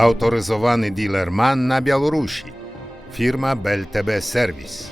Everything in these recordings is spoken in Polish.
Autoryzowany dealer MAN na Białorusi. Firma BelTB Service.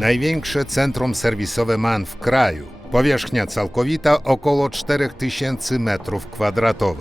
Największe centrum serwisowe MAN w kraju. Powierzchnia całkowita około 4000 m2.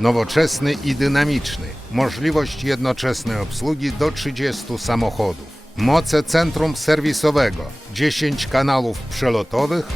Nowoczesny i dynamiczny. Możliwość jednoczesnej obsługi do 30 samochodów. Moce centrum serwisowego. 10 kanałów przelotowych,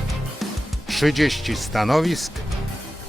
30 stanowisk,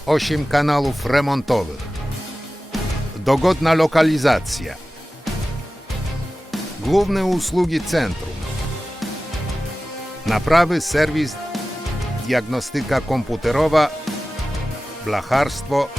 8 kanałów remontowych. Dogodna lokalizacja. Główne usługi centrum. Naprawy, serwis, diagnostyka komputerowa, blacharstwo,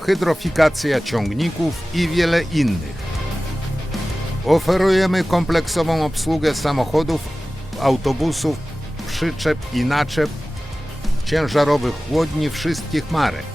hydrofikacja ciągników i wiele innych. Oferujemy kompleksową obsługę samochodów, autobusów, przyczep i naczep, ciężarowych chłodni wszystkich marek.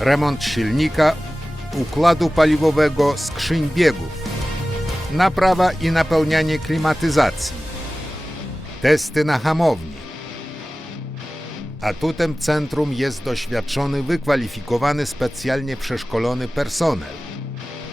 Remont silnika, układu paliwowego, skrzyń biegów. Naprawa i napełnianie klimatyzacji. Testy na hamowni. Atutem centrum jest doświadczony, wykwalifikowany, specjalnie przeszkolony personel.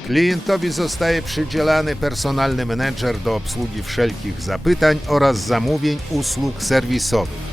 Klientowi zostaje przydzielany personalny menedżer do obsługi wszelkich zapytań oraz zamówień usług serwisowych.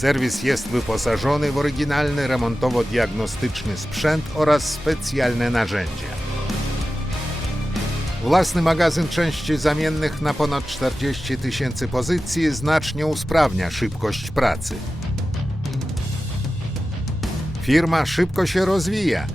Serwis jest wyposażony w oryginalny remontowo-diagnostyczny sprzęt oraz specjalne narzędzia. Własny magazyn części zamiennych na ponad 40 tysięcy pozycji znacznie usprawnia szybkość pracy. Firma szybko się rozwija.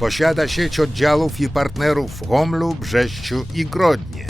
Posiada sieć oddziałów i partnerów w Homlu, Brześciu i Grodnie.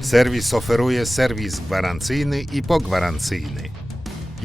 Serwis oferuje serwis gwarancyjny i pogwarancyjny.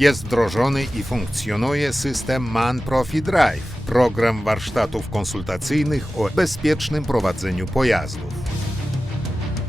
Jest wdrożony i funkcjonuje system Man Profi Drive, program warsztatów konsultacyjnych o bezpiecznym prowadzeniu pojazdów.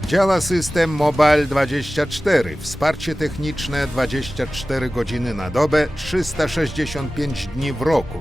Działa system Mobile 24, wsparcie techniczne 24 godziny na dobę, 365 dni w roku.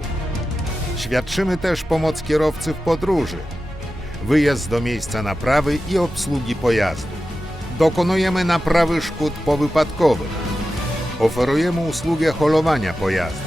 Świadczymy też pomoc kierowcy w podróży, wyjazd do miejsca naprawy i obsługi pojazdu. Dokonujemy naprawy szkód powypadkowych. Oferujemy usługę holowania pojazdu.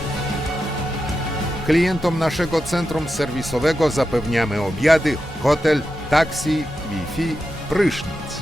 Klientom naszego centrum serwisowego zapewniamy obiady, hotel, taksi, Wi-Fi, prysznic.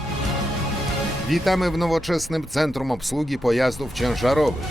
Witamy w nowoczesnym centrum obsługi pojazdów ciężarowych.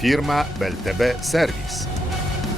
Firma BelTB Service.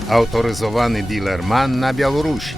Autoryzowany dealer MAN na Białorusi.